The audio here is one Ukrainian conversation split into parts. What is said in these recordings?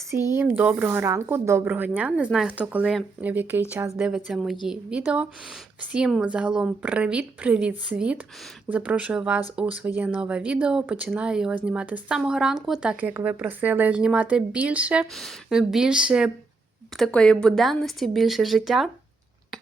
Всім доброго ранку, доброго дня. Не знаю, хто коли в який час дивиться мої відео. Всім загалом привіт, привіт, світ! Запрошую вас у своє нове відео. Починаю його знімати з самого ранку, так як ви просили знімати більше, більше такої буденності, більше життя.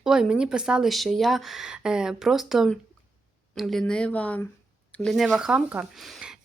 Ой, мені писали, що я е, просто лінива, лінива хамка.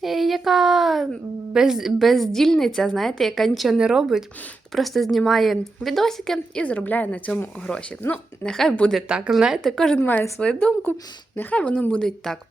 Е, яка без, бездільниця, знаєте, яка нічого не робить, просто знімає відосики і заробляє на цьому гроші. Ну, нехай буде так. Знаєте, кожен має свою думку, нехай воно буде так.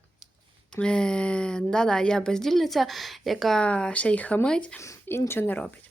Е, да-да, я бездільниця, яка ще й хамить і нічого не робить.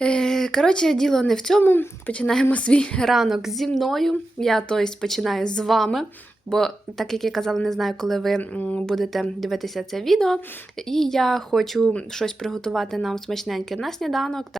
Е, коротше, діло не в цьому. Починаємо свій ранок зі мною. Я тобто, починаю з вами. Бо, так як я казала, не знаю, коли ви будете дивитися це відео. І я хочу щось приготувати нам смачненьке на сніданок.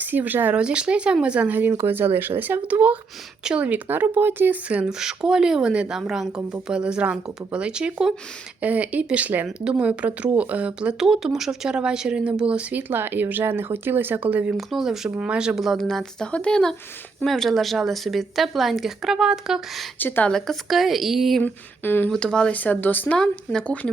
Всі вже розійшлися, ми з Ангелінкою залишилися вдвох. Чоловік на роботі, син в школі. Вони там ранком попили зранку попили чайку е, і пішли. Думаю, протру е, плиту, тому що вчора ввечері не було світла і вже не хотілося, коли вімкнули, вже майже була 11 година. Ми вже лежали собі в тепленьких кроватках, читали казки і готувалися до сна. На кухню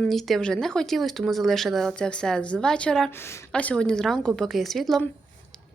мені йти вже не хотілося, тому залишили це все з вечора. А сьогодні зранку, поки є світло.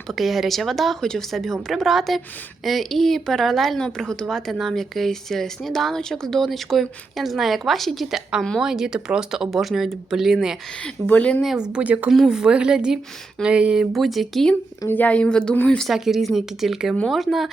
Поки є гаряча вода, хочу все бігом прибрати е, і паралельно приготувати нам якийсь е, сніданочок з донечкою. Я не знаю, як ваші діти, а мої діти просто обожнюють бліни. Бліни в будь-якому вигляді, е, будь-які. Я їм видумую всякі різні, які тільки можна,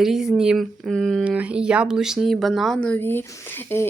різні яблучні, бананові,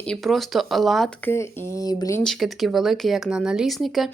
і просто оладки, і блінчики такі великі, як на налісники.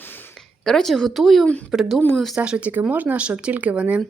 Коротше, готую, придумую все, що тільки можна, щоб тільки вони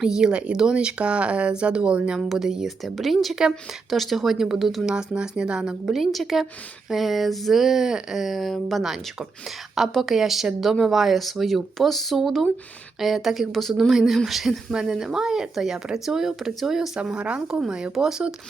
їли. І донечка е, з задоволенням буде їсти блінчики. Тож сьогодні будуть у нас на сніданок блінчики е, з е, бананчиком. А поки я ще домиваю свою посуду, так як посудомийної машини в мене немає, то я працюю, працюю з самого ранку, мию посуд.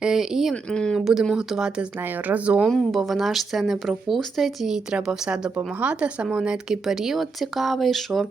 Е, І будемо готувати з нею разом, бо вона ж це не пропустить, їй треба все допомагати. Саме у неї такий період цікавий, що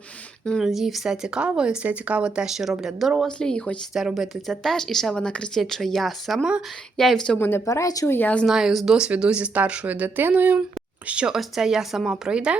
їй все цікаво, і все цікаво те, що роблять дорослі, їй хочеться робити це теж. І ще вона кричить, що я сама. Я їй в цьому не перечу. Я знаю з досвіду зі старшою дитиною, що ось це я сама пройде.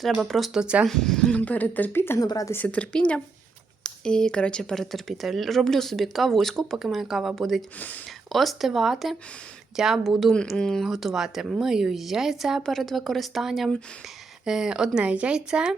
Треба просто це перетерпіти, набратися терпіння. І, коротше, перетерпіти. Роблю собі кавуську, поки моя кава буде остивати. Я буду готувати. Мию яйце перед використанням. Е, Одне яйце.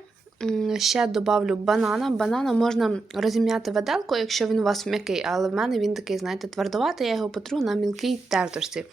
Ще додавлю банана. Банана можна розім'яти виделкою, якщо він у вас м'який, але в мене він такий, знаєте, твердуватий, я його потру на мілкій терточці.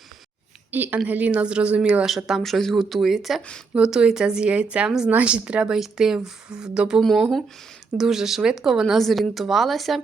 І Ангеліна зрозуміла, що там щось готується. Готується з яйцем, значить, треба йти в допомогу. Дуже швидко вона зорієнтувалася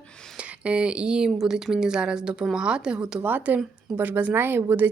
е, і буде мені зараз допомагати, готувати, бо ж без неї буде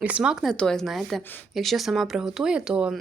і смак не той, знаєте. Якщо сама приготує, то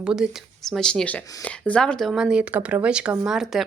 буде смачніше. Завжди у мене є така привичка мерти.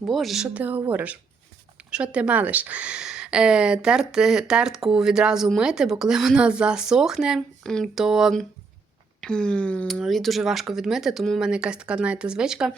Боже, що ти говориш? Що ти мелиш? Е, терт, тертку відразу мити, бо коли вона засохне, то м, дуже важко відмити, тому в мене якась така, знаєте, звичка.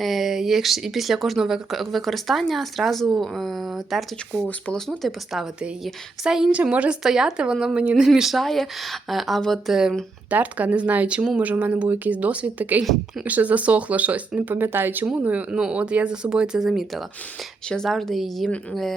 Е, і після кожного використання зразу е, терточку сполоснути і поставити її. Все інше може стояти, воно мені не мішає. Е, а от тертка, не знаю чому, може в мене був якийсь досвід такий, що засохло щось. Не пам'ятаю чому. Ну, ну от я за собою це замітила, що завжди її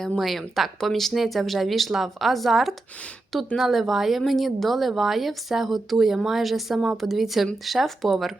мию. Так, помічниця вже війшла в азарт. Тут наливає мені, доливає, все готує майже сама. Подивіться, шеф-повар.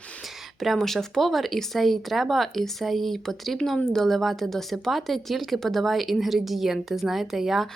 Прямо шеф-повар, і все їй треба, і все їй потрібно доливати, досипати, тільки подавай інгредієнти. Знаєте, я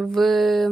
в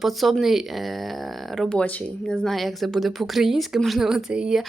подсобний е, робочий. Не знаю, як це буде по-українськи, можливо, це і є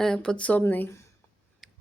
е, подсобний.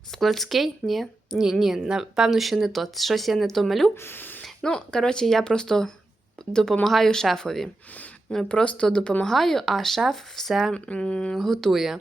Складський? Ні. Ні, ні, напевно, що не то. Щось я не то малю. Ну, коротше, я просто допомагаю шефові. Просто допомагаю, а шеф все готує.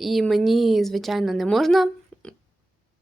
І, мені, звичайно, не можна,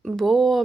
бо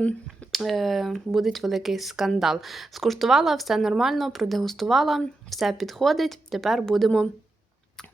е, буде великий скандал. Скуштувала, все нормально, продегустувала, все підходить. Тепер будемо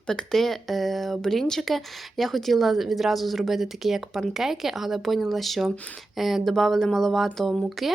Пекти е, блінчики. Я хотіла відразу зробити такі, як панкейки, але поняла, що е, додали маловато муки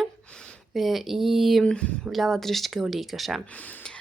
і вляла трішки олійки ще.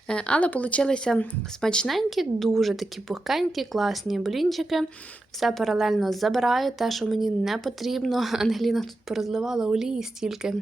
Е, Але получилися смачненькі, дуже такі пухкенькі, класні блінчики. Все паралельно забираю, те, що мені не потрібно. Ангеліна тут порозливала олії стільки.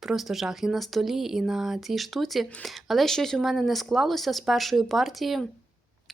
Просто жах і на столі, і на цій штуці. Але щось у мене не склалося з першої партії.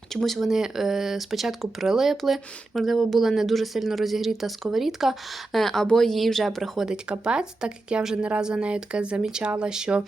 Чомусь вони е, спочатку прилипли, можливо, була не дуже сильно розігріта сковорідка, е, або їй вже приходить капець, так як я вже не раз за нею таке замічала, що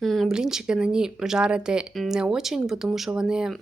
блінчики на ній жарити не очень, тому що вони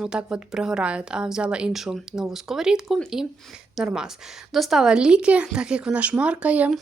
отак от пригорають. А взяла іншу нову сковорідку і нормас. Достала ліки, так як вона шмаркає,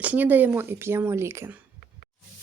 снідаємо і п'ємо ліки.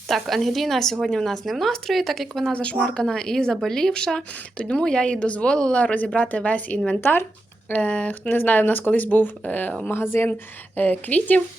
Так, Ангеліна сьогодні в нас не в настрої, так як вона зашмаркана і заболівша, тому я їй дозволила розібрати весь інвентар. Е, хто не знає, у нас колись був е, магазин е, квітів.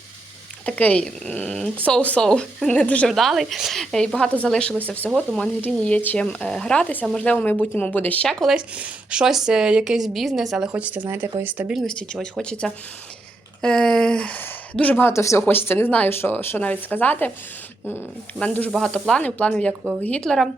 Такий соу-соу, не дуже вдалий. І багато залишилося всього, тому Ангеліні є чим гратися. Можливо, в майбутньому буде ще колись щось, якийсь бізнес, але хочеться, знаєте, якоїсь стабільності, чогось хочеться. Дуже багато всього хочеться, не знаю, що, що навіть сказати. У мене дуже багато планів, планів як в Гітлера.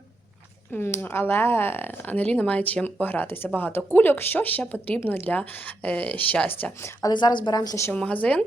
Але Ангеліна має чим погратися. Багато кульок, що ще потрібно для е, щастя. Але зараз беремося ще в магазин.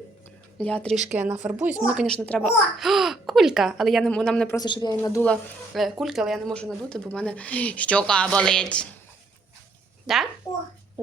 Я трішки нафарбуюсь. Мені, звісно, треба. О, кулька! Але я не вона мене просить, щоб я їй надула е, кульки, але я не можу надути, бо в мене щока болить. Да?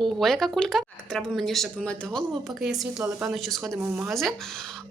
Ого, яка кулька. Так, треба мені ще помити голову, поки є світло, але певно, що сходимо в магазин.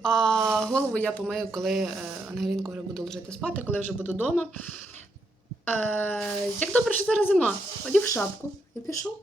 А голову я помию, коли е, Ангелінка вже буду лежати спати, коли вже буду вдома. Е, як добре, що зараз зима. Одів шапку і пішов.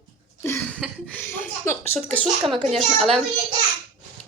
ну, шутки шутками, звісно, але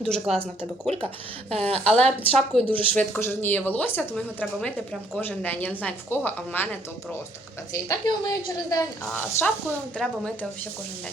дуже класна в тебе кулька. Е, але під шапкою дуже швидко жирніє волосся, тому його треба мити прям кожен день. Я не знаю в кого, а в мене то просто. Я і так його мию через день, а з шапкою треба мити взагалі кожен день.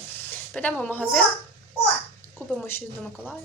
Підемо в магазин, купимо щось до Миколая.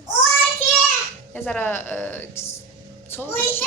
Я зараз е, солодощі.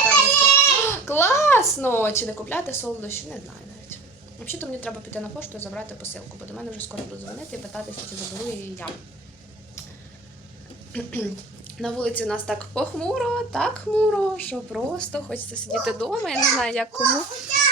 Класно! Чи не купляти солодощі, не знаю навіть. Взагалі-то мені треба піти на пошту і забрати посилку, бо до мене вже скоро будуть дзвонити і питатися, чи заберу її я. На вулиці у нас так похмуро, так хмуро, що просто хочеться сидіти вдома. Я не знаю, як кому,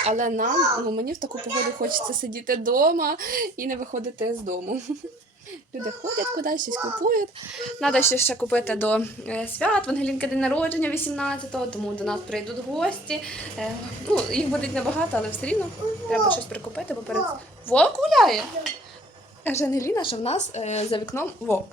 але нам, ну мені в таку погоду хочеться сидіти вдома і не виходити з дому. Люди ходять кудись, щось купують. Треба ще, ще купити до е, свят. В Ангелінки день народження 18-го, тому до нас прийдуть гості. Е, ну, їх буде небагато, але все рівно треба щось прикупити, бо перед вовк гуляє. Каже Ангеліна, що в нас е, за вікном вовк.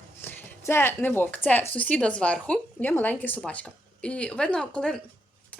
Це не вовк, це сусіда зверху, є маленька собачка. І видно, коли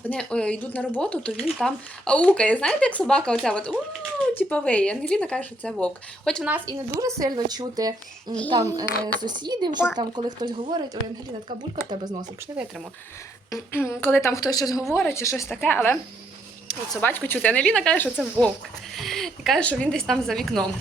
вони е, йдуть на роботу, то він там аукає. Знаєте, як собака оця от, типа виє. Ангеліна каже, що це вовк. Хоч в нас і не дуже сильно чути там е, сусідів, щоб там, коли хтось говорить, ой, Ангеліна, така булька в тебе з носа, пішли витриму. коли там хтось щось говорить чи щось таке, але от собачку чути. Ангеліна каже, що це вовк. І каже, що він десь там за вікном.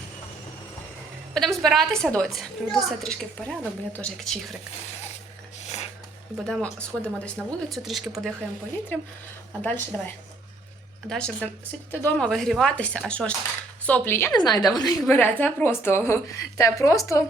Будемо збиратися, доць. Приведуся трішки в порядок, бо я теж як чихрик. Будемо сходимо десь на вулицю, трішки подихаємо повітрям, а далі давай. А далі будемо сидіти вдома, вигріватися. А що ж, соплі, я не знаю, де вона їх бере. Це просто, це просто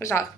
жах.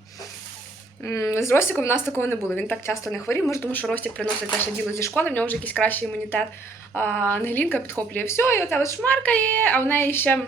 З Ростіком в нас такого не було. Він так часто не хворів, може, тому що Ростік приносить те ще діло зі школи, в нього вже якийсь кращий імунітет. А Ангелінка підхоплює все, і оце от шмаркає, а в неї ще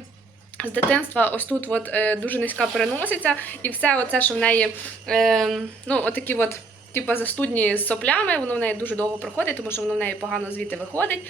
з дитинства ось тут от, е, дуже низька переноситься, і все оце, що в неї е, ну, отакі от, типу, застудні з соплями, воно в неї дуже довго проходить, тому що воно в неї погано звідти виходить.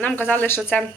Нам казали, що це.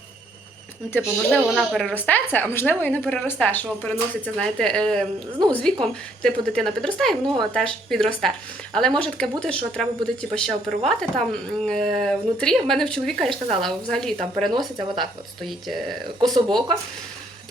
Типу, можливо, вона переросте це, а можливо, і не переросте, що переноситься, знаєте, е, ну, з віком, типу, дитина підросте, і воно теж підросте. Але може таке бути, що треба буде типу, ще оперувати там е, внутрі. В мене в чоловіка, я ж казала, взагалі там переноситься, отак от стоїть е, кособоко.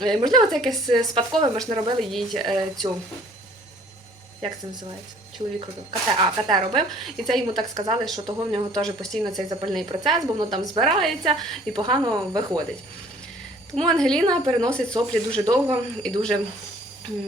Е, можливо, це якесь е, спадкове, ми ж не робили їй е, цю. Як це називається? Чоловік робив. КТ, а, КТ робив. І це йому так сказали, що того в нього теж постійно цей запальний процес, бо воно там збирається і погано виходить. Тому Ангеліна переносить соплі дуже довго і дуже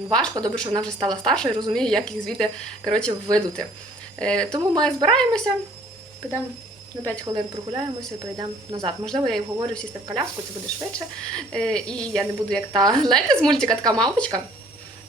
важко. Добре, що вона вже стала старшою і розуміє, як їх звідти коротше, видути. Е, тому ми збираємося, підемо На 5 хвилин прогуляємося і прийдемо назад. Можливо, я їй говорю сісти в коляску, це буде швидше. Е, І я не буду як та знаєте, з мультика така мавпочка.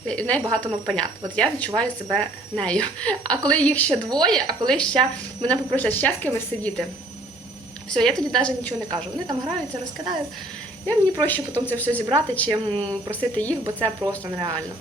В неї багато мавпенят. От я відчуваю себе нею. А коли їх ще двоє, а коли ще мене попросять ще з кимось сидіти, все, я тоді навіть нічого не кажу. Вони там граються, розкидають. Я мені проще потім це все зібрати, чим просити їх, бо це просто нереально.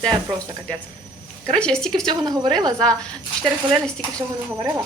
Це просто капець. Коротше, я стільки всього наговорила, за 4 хвилини стільки всього наговорила.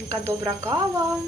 Яка добра кава.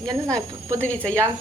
Я не знаю, подивіться, я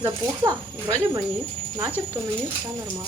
запухла, вроді би ні, начебто мені все нормально.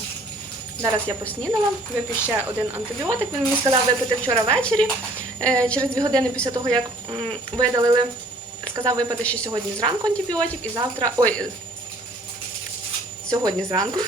Зараз я поснідала, вип'ю ще один антибіотик. Він мені сказав випити вчора ввечері, е, через дві години після того, як видалили. Сказав випити ще сьогодні зранку антибіотик і завтра. Ой, е, сьогодні зранку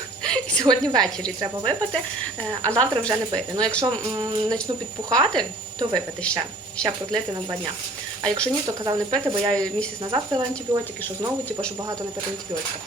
і сьогодні ввечері треба випити, е, а завтра вже не пити. Ну, якщо почну підпухати, то випити ще, ще продлити на два дня. А якщо ні, то казав не пити, бо я місяць назад пила антибіотики, що знову, типу, що багато не пити антибіотика.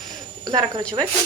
Зараз, коротше, вип'ю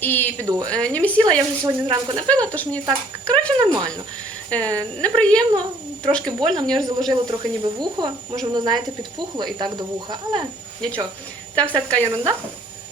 і піду. Е, Німісіла я вже сьогодні зранку не пила, тож мені так, коротше, нормально. Е, неприємно, трошки больно, мені ж заложило трохи ніби вухо. Може, воно, знаєте, підпухло і так до вуха, але нічого. Це все така ерунда.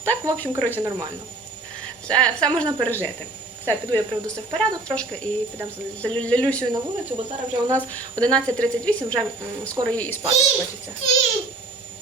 Так, в общем, коротше, нормально. Все, все можна пережити. Все, піду я приведу все в порядок трошки і підемо за Лю- Лялюсею на вулицю, бо зараз вже у нас 11.38, вже м, скоро їй і спати хочеться.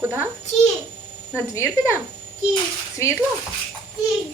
Куди? Ті, На двір підемо? ті, Світло? ті,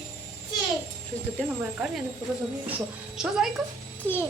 ті, Щось дитина моя каже, я не розумію. Що? Що, зайка? ті.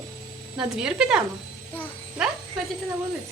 На двір підемо? Да, Да? Ходіть на вулицю.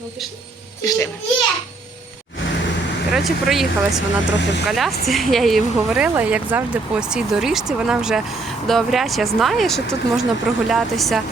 Ну, пішли. Пішли. ми. Коротше, проїхалась вона трохи в колясці, я їй говорила, і як завжди по цій доріжці вона вже добряче знає, що тут можна прогулятися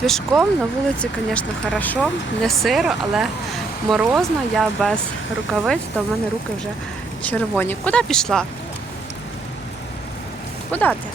пішком. На вулиці, звісно, хорошо, не сиро, але морозно, я без рукавиць, то в мене руки вже червоні. Куди пішла? Куди ти?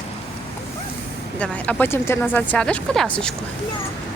Давай, а потім ти назад сядеш в колясочку?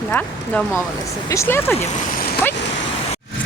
Да? Домовилися. Пішли тоді. Ой!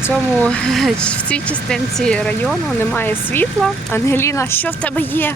Цьому в цій частинці району немає світла. Ангеліна, що в тебе є?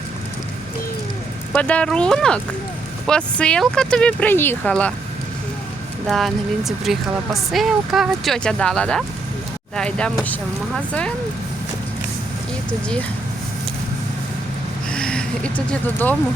Подарунок? Посилка тобі приїхала. Да, Ангелінці приїхала посилка. Тьотя дала, да? Да, йдемо ще в магазин. І тоді. І тоді додому.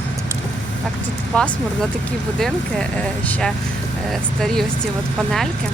Так, тут пасмурно, такі будинки, е, ще е, старі ось ці от панельки.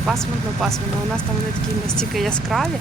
Так пасмурно, пасмурно. У нас там вони такі настільки яскраві,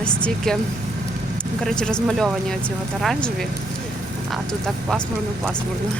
настільки коротше, розмальовані оці от оранжеві, а тут так пасмурно, пасмурно.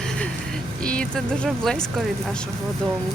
І це дуже близько від нашого дому.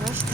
Бачите?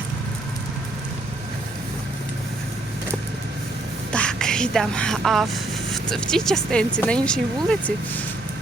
Так, йдемо. А в, в, в тій частинці, на іншій вулиці,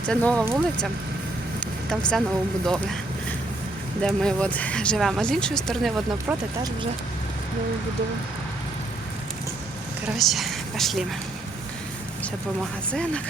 це нова вулиця, там все новобудови де ми от живемо. А з іншої сторони, от навпроти, теж вже новобудова. Коротше, пішли. Ще по магазинах.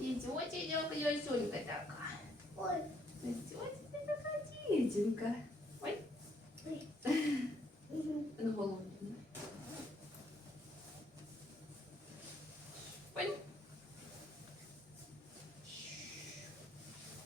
Идете, Йосюнька такая. Ой, Идете, такая дитинка. Ой. ой. На голову. Ой.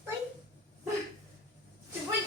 Ой. Ой.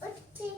От такі.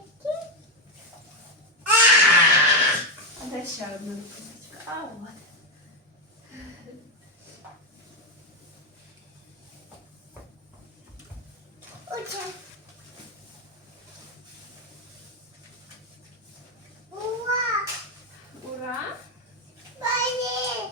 А дай ще одну рукавичку. А от. Оце. Ура! Ура! Балі!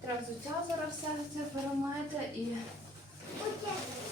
Треба взуття зараз все це перемити і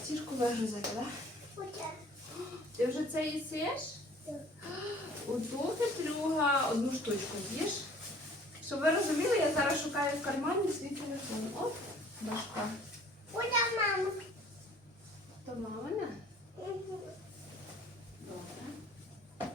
стіжку вигрузити, так? Ти вже це їсиш? Так. Оту Петлюга одну штучку з'їш. Щоб ви розуміли, я зараз шукаю в кармані свій телефон. Оп, башка. Куди мама? То мамина? Угу. Добре. Так,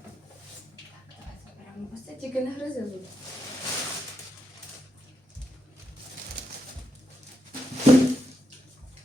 давай заберемо. Ось це тільки не гризи зуб.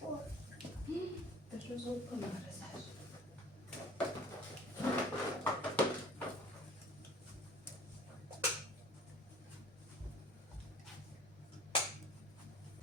О, Що зубками гризеш?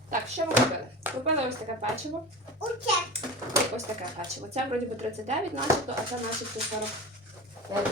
Так, що ми купили? Купили ось таке печиво. Ось таке печиво. Це вроді би 39 начебто, а це начебто 40.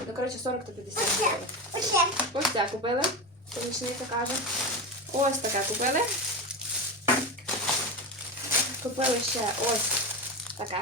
Ну, коротше, 40 то 50 купили. Уча. Ось це купили. Помічниця каже. Ось таке купили. Купили ще ось таке.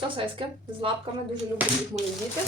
Сосиски з лапками, дуже люблять їх мої діти.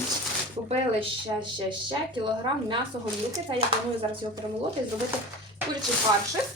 Купили ще, ще, ще кілограм м'ясо гомілки. Та я планую зараз його перемолоти і зробити курячий фаршик.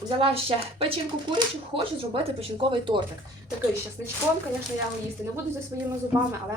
Взяла ще печінку курячу, хочу зробити печінковий тортик. Такий з чесничком, звісно, я його їсти не буду зі своїми зубами, але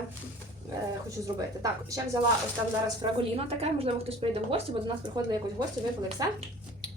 е, хочу зробити. Так, ще взяла ось там зараз фраголіно таке, можливо, хтось прийде в гості, бо до нас приходили якось гості, випили все.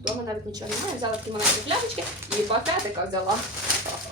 Дома навіть нічого немає. Взяла такі маленькі пляшечки і пакетика взяла.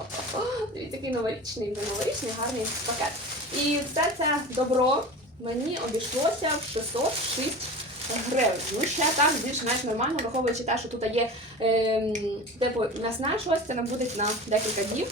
Дивіться, такий новорічний, вже новорічний гарний пакет. І все це добро мені обійшлося в 606 гривень. Ну, ще так, більш-менш нормально, враховуючи те, що тут є е, типу м'ясне щось, це набуде на декілька днів.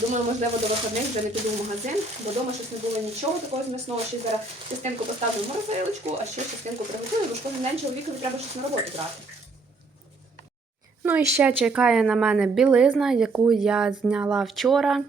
Думаю, можливо, до виходних вже не піду в магазин, бо вдома щось не було нічого такого з м'ясного. Ще зараз частинку поставлю в морозилочку, а ще частинку приготую, бо ж кожен день чоловікові треба щось на роботу брати. Ну і ще чекає на мене білизна, яку я зняла вчора,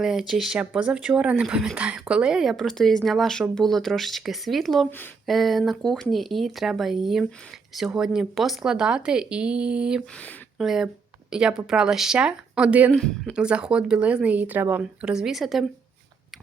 е, чи ще позавчора, не пам'ятаю коли. Я просто її зняла, щоб було трошечки світло е, на кухні, і треба її сьогодні поскладати. І е, я попрала ще один заход білизни, її треба розвісити.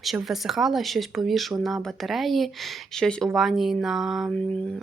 Щоб висихала, щось повішу на батареї, щось у ванні на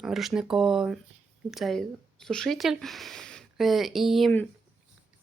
рушнико цей сушитель. Е, І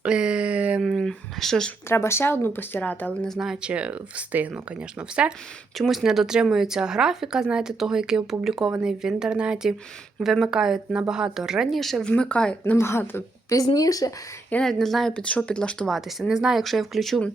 е, що ж, треба ще одну постирати, але не знаю, чи встигну, звісно, все. Чомусь не дотримується графіка, знаєте, того, який опублікований в інтернеті. Вимикають набагато раніше, вмикають набагато пізніше. Я навіть не знаю, під що підлаштуватися. Не знаю, якщо я включу.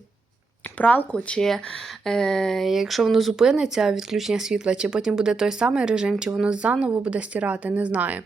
Пралку, чи е, якщо воно зупиниться відключення світла, чи потім буде той самий режим, чи воно заново буде стирати, не знаю.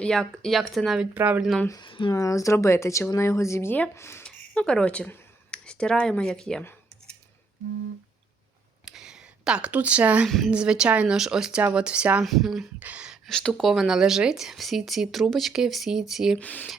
Як, як це навіть правильно е, зробити, чи воно його зіб'є. Ну, коротше, стираємо як є. Так, тут ще, звичайно ж, ось ця от вся штуковина лежить. Всі ці трубочки, всі ці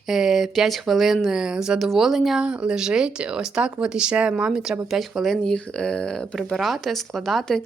е, 5 хвилин е, задоволення лежить. Ось так от іще мамі треба 5 хвилин їх е, прибирати, складати.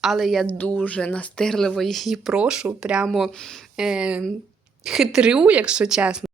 Але я дуже настирливо її прошу, прямо е, хитрю, якщо чесно.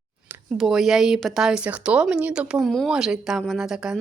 Бо я її питаюся, хто мені допоможе. Там вона така: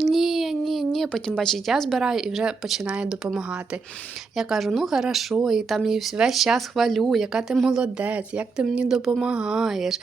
ні, ні, ні. Потім бачить, я збираю і вже починає допомагати. Я кажу, ну хорошо, і там її весь час хвалю, яка ти молодець, як ти мені допомагаєш.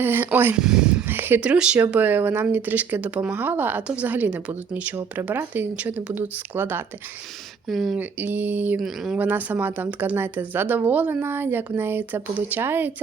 Е, Ой, хитрю, щоб вона мені трішки допомагала, а то взагалі не будуть нічого прибирати і нічого не будуть складати. І вона сама там така, знаєте, задоволена, як в неї це виходить.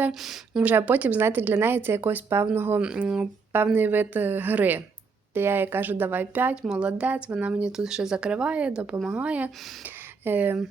Вже потім, знаєте, для неї це якогось певного, певний вид е, гри. Я їй кажу, давай п'ять, молодець, вона мені тут ще закриває, допомагає. Е,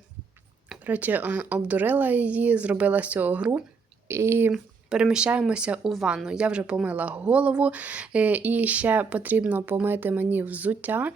Коротше, обдурила її, зробила з цього гру і переміщаємося у ванну. Я вже помила голову, е, і ще потрібно помити мені взуття.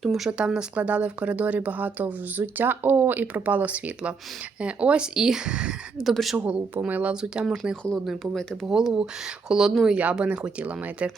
Тому що там наскладали в коридорі багато взуття. О, і пропало світло. Е, Ось і добре, що голову помила. Взуття можна і холодною помити, бо голову холодною я би не хотіла мити.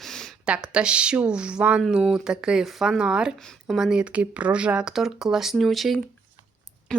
Так, тащу в ванну такий фонар. У мене є такий прожектор класнючий.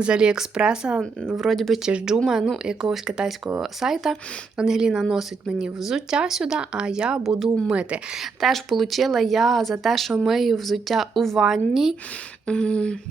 З Аліекспреса, вроді би, чи з Джума, ну, якогось китайського сайта. Ангеліна носить мені взуття сюди, а я буду мити. Теж отримала я за те, що мию взуття у ванні.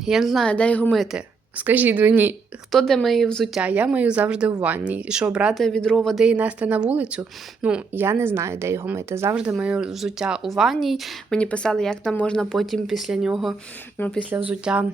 Я не знаю, де його мити. Скажіть мені, хто де миє взуття? Я мию завжди в ванні. І Що, брати відро води і нести на вулицю? Ну, я не знаю, де його мити. Завжди мию взуття у ванні. Мені писали, як там можна потім після нього, ну, після взуття.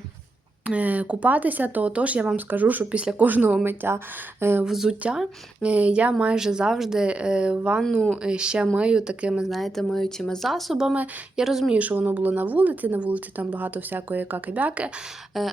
Е, Купатися, то тож я вам скажу, що після кожного миття е, взуття е, я майже завжди ванну ще мию такими, знаєте, миючими засобами. Я розумію, що воно було на вулиці, на вулиці там багато всякої каки-бяки,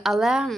але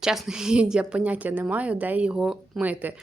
чесно, я поняття не маю, де його мити.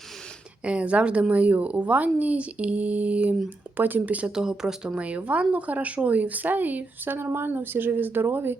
Завжди мию у ванні, і потім після того просто мию ванну хорошо, і все, і все нормально, всі живі, здорові,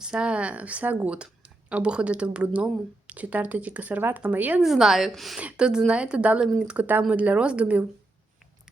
все, все гуд. Або ходити в брудному, чи терти тільки серветками. Я не знаю. Тут, знаєте, дали мені таку тему для роздумів.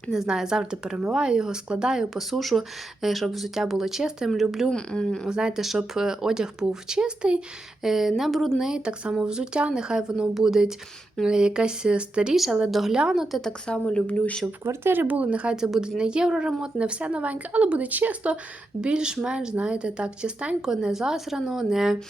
Не знаю, завжди перемиваю його, складаю, посушу, е, щоб взуття було чистим. Люблю, знаєте, щоб е, одяг був чистий, е, не брудний, так само взуття, нехай воно буде якесь старіше, але доглянути. Так само люблю, щоб в квартирі було. Нехай це буде не євроремонт, не все новеньке, але буде чисто, більш-менш, знаєте, так, чистенько, не засрано, не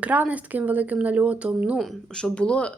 крани з таким великим нальотом. Ну, щоб було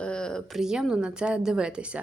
приємно на це дивитися.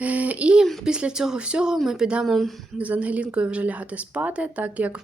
Е, І після цього всього ми підемо з Ангелінкою вже лягати спати, так як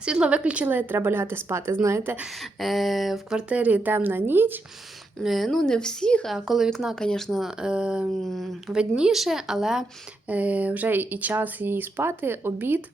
світло виключили, треба лягати спати. Знаєте, Е, в квартирі темна ніч. Е, Ну, не всіх, а коло вікна, звісно, ем, видніше, але вже і час їй спати, обід,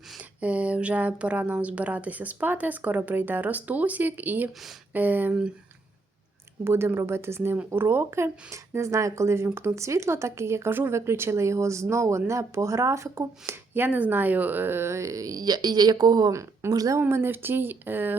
вже пора нам збиратися спати. Скоро прийде Ростусік і ем, будемо робити з ним уроки. Не знаю, коли вімкнуть світло, так як я кажу, виключили його знову не по графіку. Я не знаю, е, якого, можливо, ми не в тій. е,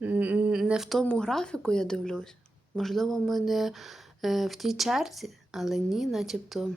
Не в тому графіку я дивлюсь. Можливо, ми не е, в тій черзі, але ні, начебто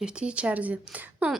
і в тій черзі. Ну,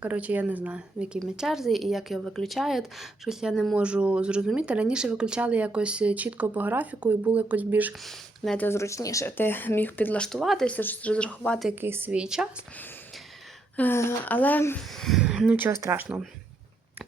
коротше, я не знаю, в якій ми черзі і як його виключають. Щось я не можу зрозуміти. Раніше виключали якось чітко по графіку і було якось більш знаєте, зручніше. Ти міг підлаштуватися, розрахувати якийсь свій час. Е, Але нічого страшного.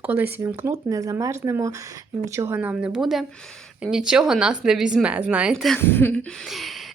Колись вімкнуть, не замерзнемо, нічого нам не буде, нічого нас не візьме, знаєте.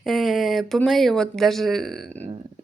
Е, Помию, от даже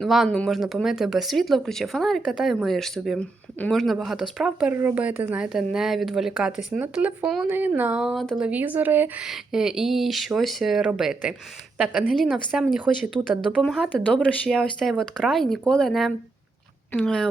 ванну можна помити без світла, включив фонарика та й миєш собі. Можна багато справ переробити, знаєте, не відволікатися на телефони, на телевізори е, і щось робити. Так, Ангеліна все мені хоче тут допомагати. Добре, що я ось цей от край ніколи не е,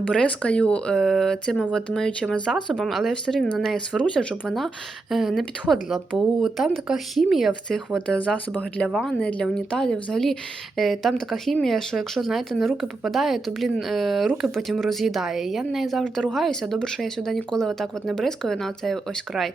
бризкаю е, цими от засобами, але я все рівно на неї сварюся, щоб вона е, не підходила. Бо там така хімія в цих от засобах для ванни, для унітазів. Взагалі е, там така хімія, що якщо, знаєте, на руки попадає, то, блін, е, руки потім роз'їдає. Я на неї завжди ругаюся. Добре, що я сюди ніколи отак от не бризкаю на цей ось край.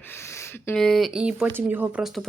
Е, І потім його просто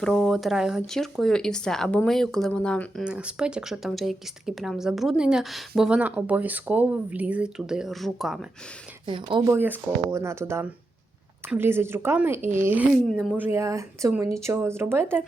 протираю ганчіркою і все. Або мию, коли вона спить, якщо там вже якісь такі прям забруднення, бо вона обов'язково влізе туди руками. Е, Обов'язково вона туди. Влізить руками і не можу я цьому нічого зробити.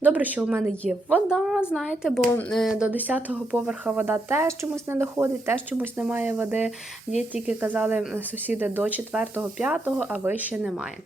Добре, що в мене є вода, знаєте, бо е, до 10-го поверха вода теж чомусь не доходить, теж чомусь немає води. Є тільки казали сусіди до 4-го, 5-го, а вище немає.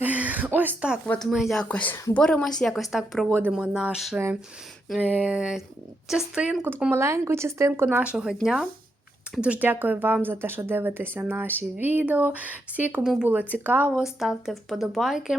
Е, Ось так от ми якось боремось, якось так проводимо нашу е, частинку, таку маленьку частинку нашого дня. Дуже дякую вам за те, що дивитеся наші відео. Всі, кому було цікаво, ставте вподобайки.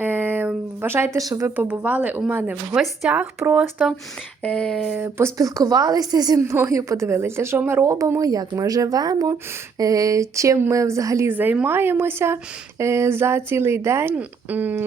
Е, вважайте, що ви побували у мене в гостях просто, е, поспілкувалися зі мною, подивилися, що ми робимо, як ми живемо, е, чим ми взагалі займаємося е, за цілий день.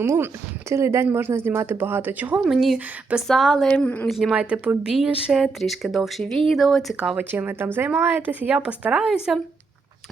Ну, цілий день можна знімати багато чого. Мені писали, знімайте побільше, трішки довші відео, цікаво, чим ви там займаєтеся. Я постараюся.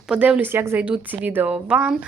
Подивлюсь, як зайдуть ці відео вам,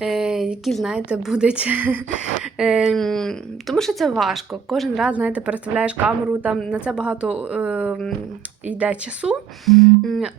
е, які, знаєте, будуть. е, тому що це важко. Кожен раз, знаєте, переставляєш камеру, там на це багато е, йде часу,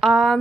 а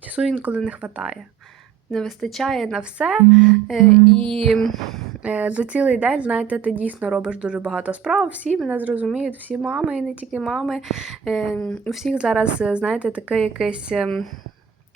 часу інколи не вистачає. Не вистачає на все. Е, і е, за цілий день, знаєте, ти дійсно робиш дуже багато справ. Всі мене зрозуміють, всі мами, і не тільки мами. Е, у всіх зараз, е, знаєте, такий якийсь. ем,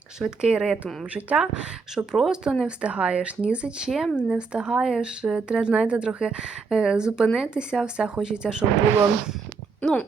Швидкий ритм життя, що просто не встигаєш ні за чим, не встигаєш. Треба, знаєте, трохи зупинитися, все хочеться, щоб було. Ну,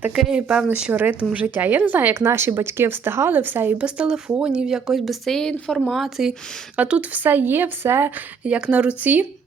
такий, певно, що ритм життя. Я не знаю, як наші батьки встигали все і без телефонів, якось без цієї інформації. А тут все є, все як на руці.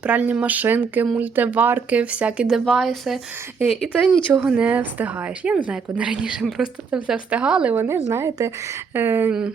Пральні машинки, мультиварки, всякі девайси, і, і ти нічого не встигаєш. Я не знаю, як вони раніше просто це все встигали. Вони, знаєте, е,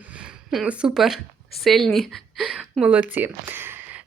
супер сильні молодці.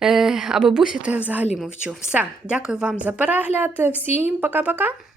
Е, а бабусі то я взагалі мовчу. Все, дякую вам за перегляд. Всім пока-пока.